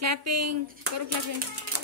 Clapping. Go to clapping.